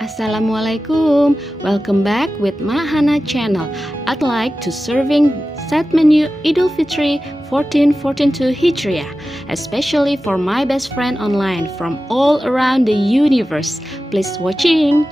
Assalamualaikum. Welcome back with Mak Hana channel. I'd like to serving set menu Idul Fitri 1442 Hijriah, especially for my best friend online from all around the universe. Please watching.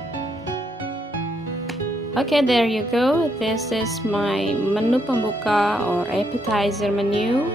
Okay, there you go. This is my menu pembuka or appetizer menu.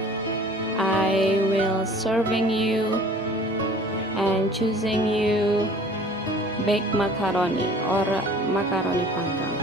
I will serving you and choosing you baked macaroni or macaroni panggang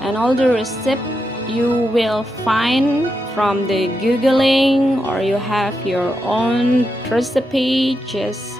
and all the recipe you will find from the googling or you have your own recipe just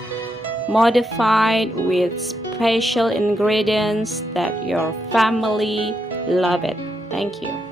modified with special ingredients that your family love it. Thank you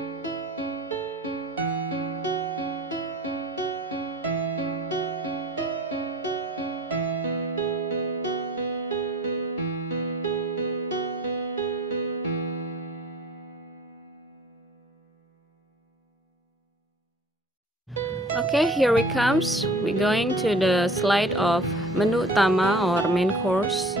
Okay, here we comes. We're going to the slide of menu utama or main course.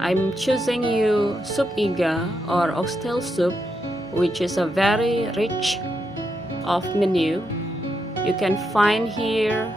I'm choosing you soup iga or oxtail soup, which is a very rich of menu. You can find here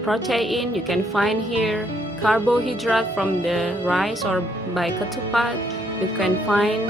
protein, you can find here carbohydrate from the rice or by ketupat. You can find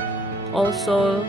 also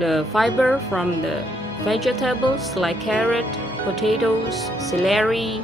the fiber from the vegetables like carrot, potatoes, celery,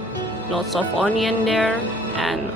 lots of onion there, and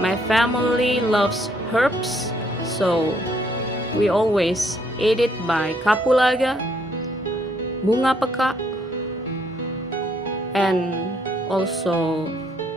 my family loves herbs, so we always eat it by kapulaga, bunga peka, and also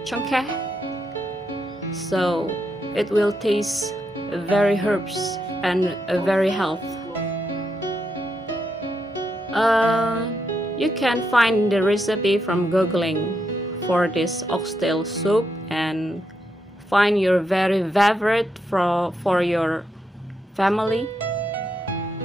cengkeh. So it will taste very herbs and very health. Uh, you can find the recipe from googling for this oxtail soup and find your very favorite for, for your family.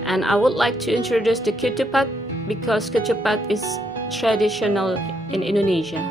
And I would like to introduce the ketupat because ketupat is traditional in Indonesia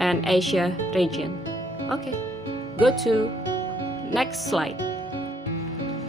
and Asia region. Okay go to next slide.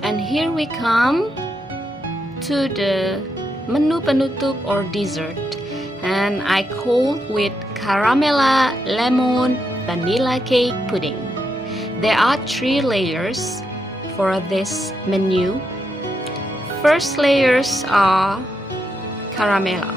And here we come to the menu penutup or dessert and I call with caramella lemon vanilla cake pudding. There are three layers for this menu. First layers are caramella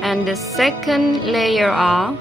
and the second layer are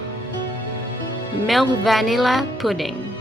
milk vanilla pudding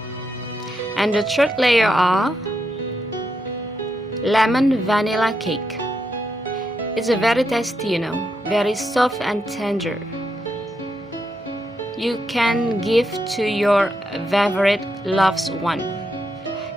and the third layer are lemon vanilla cake. It's a very tasty, you know, very soft and tender. You can give to your favorite loved one,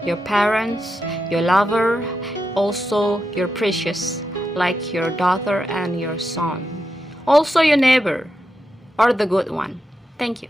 your parents, your lover, also your precious, like your daughter and your son. Also your neighbor, or the good one. Thank you.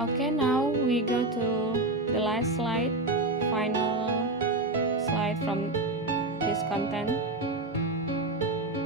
Okay, now we go to the last slide, final slide from this content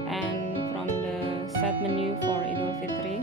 and from the set menu for Idul Fitri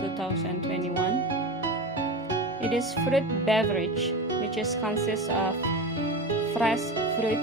2021 it is fruit beverage which is consists of fresh fruit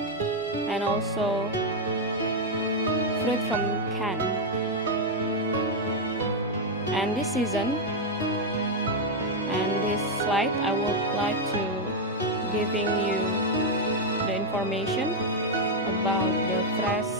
and also fruit from can. And this season and this slide I would like to giving you the information about the fresh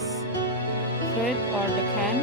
fruit or the can.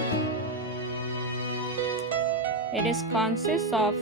It is consists of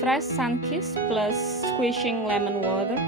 fresh sunkist plus squishing lemon water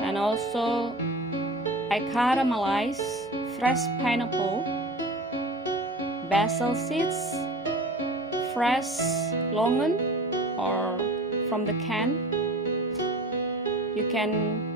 and also I caramelize fresh pineapple, basil seeds, fresh longan or from the can. You can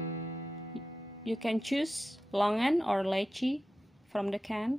you can choose longan or lychee from the can.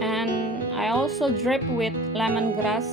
And I also drip with lemongrass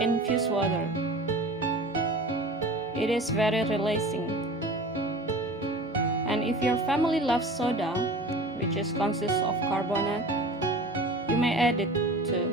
infused water. It is very relaxing. And if your family loves soda, which is consists of carbonate, you may add it too.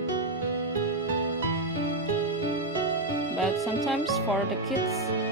But sometimes for the kids,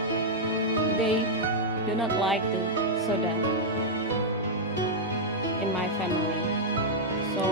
do not like the soda in my family. So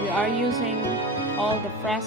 we are using all the fresh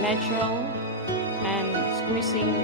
natural and squeezing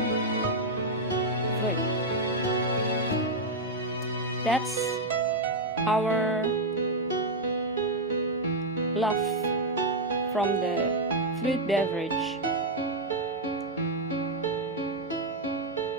fruit that's our love from the fruit beverage.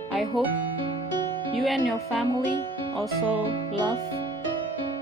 I hope you and your family also love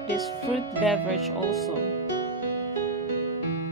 this fruit beverage also.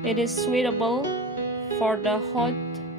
It is suitable for the hot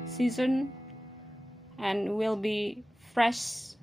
season and will be fresh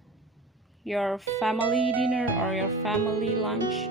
your family dinner or your family lunch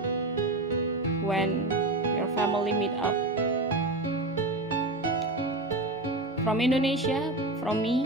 when your family meet up. From Indonesia, from me,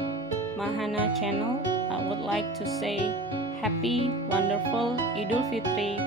Mak Hana channel, I would like to say happy, wonderful Idul Fitri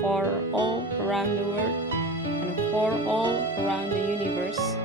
for all around the world and for all around the universe.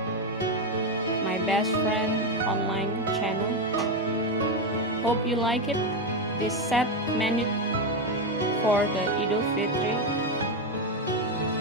My best friend online channel. Hope you like it. This set menu for the Idul Fitri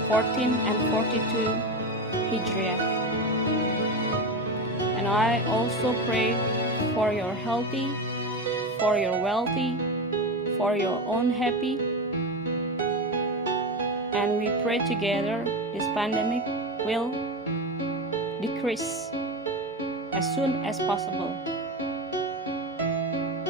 14 and 42 Hijriah. And I also pray for your healthy, for your wealthy, for your own happy. And we pray together this pandemic will decrease as soon as possible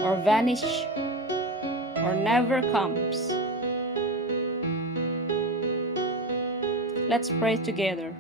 or vanish or never comes. Let's pray together.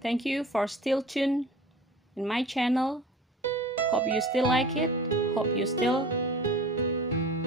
Thank you for still tuned in my channel Hope you still like it. Hope you still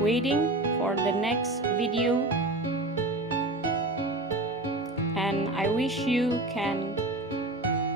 waiting for the next video. And I wish you can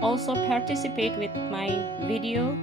also participate with my video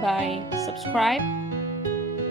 by subscribe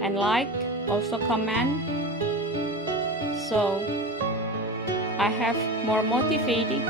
and like, also comment. So I have more motivating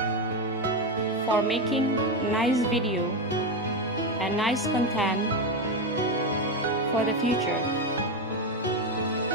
for making nice video and nice content for the future.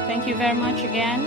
Thank you very much again.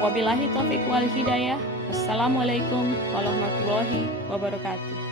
Wabillahi taufiq wal hidayah. Assalamualaikum warahmatullahi wabarakatuh.